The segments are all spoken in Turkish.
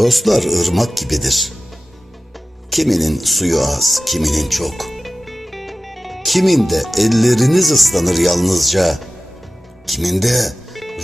Dostlar ırmak gibidir. Kiminin suyu az, kiminin çok. Kiminde elleriniz ıslanır yalnızca. Kiminde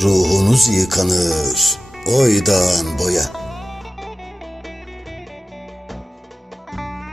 ruhunuz yıkanır oydan boya.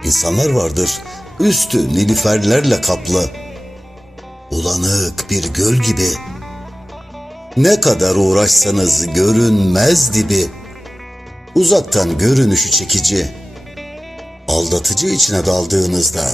İnsanlar vardır üstü nilüferlerle kaplı. Ulanık bir göl gibi. Ne kadar uğraşsanız görünmez dibi. Uzaktan görünüşü çekici. Aldatıcı içine daldığınızda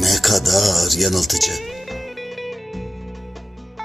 ne kadar yanıltıcı.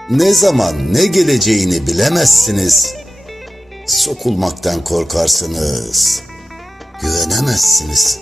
Ne zaman ne geleceğini bilemezsiniz. Sokulmaktan korkarsınız. Güvenemezsiniz.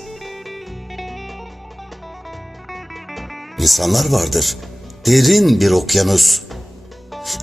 İnsanlar vardır. Derin bir okyanus.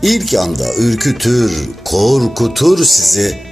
İlk anda ürkütür, korkutur sizi.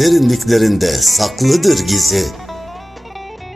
Derinliklerinde saklıdır gizi.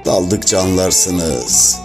Daldıkça anlarsınız,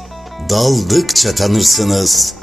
daldıkça tanırsınız.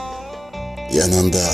Yanında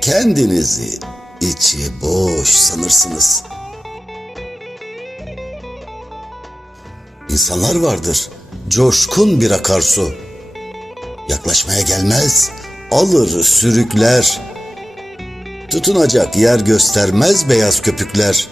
kendinizi içi boş sanırsınız. İnsanlar vardır, coşkun bir akarsu. Yaklaşmaya gelmez, alır sürükler. Tutunacak yer göstermez beyaz köpükler.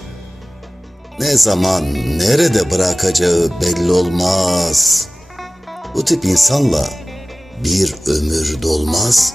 Ne zaman, nerede bırakacağı belli olmaz. Bu tip insanla bir ömür dolmaz.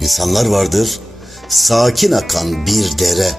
İnsanlar vardır, sakin akan bir dere.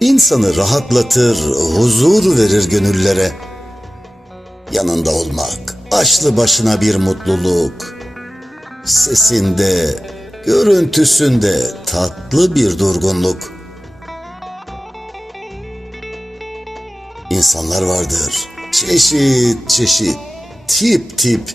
İnsanı rahatlatır, huzur verir gönüllere. Yanında olmak, başlı başına bir mutluluk. Sesinde, görüntüsünde tatlı bir durgunluk. İnsanlar vardır, çeşit çeşit, tip tip.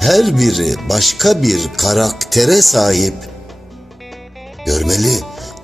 Her biri başka bir karaktere sahip. Görmeli,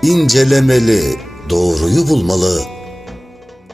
incelemeli, doğruyu bulmalı.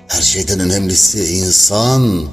Her şeyden önemlisi insan.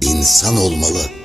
İnsan olmalı.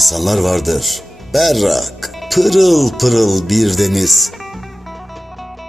İnsanlar vardır. Berrak, pırıl pırıl bir deniz.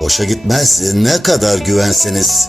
Boşa gitmez ne kadar güvenseniz.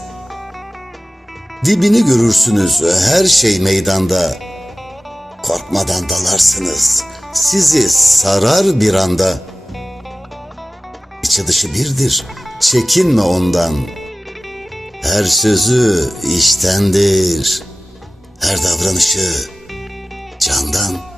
Dibini görürsünüz her şey meydanda. Korkmadan dalarsınız. Sizi sarar bir anda. İçi dışı birdir. Çekinme ondan. Her sözü iştendir. Her davranışı candan.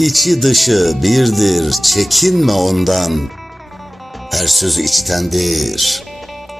İçi dışı birdir, çekinme ondan. Her sözü içtendir,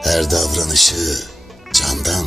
her davranışı candan.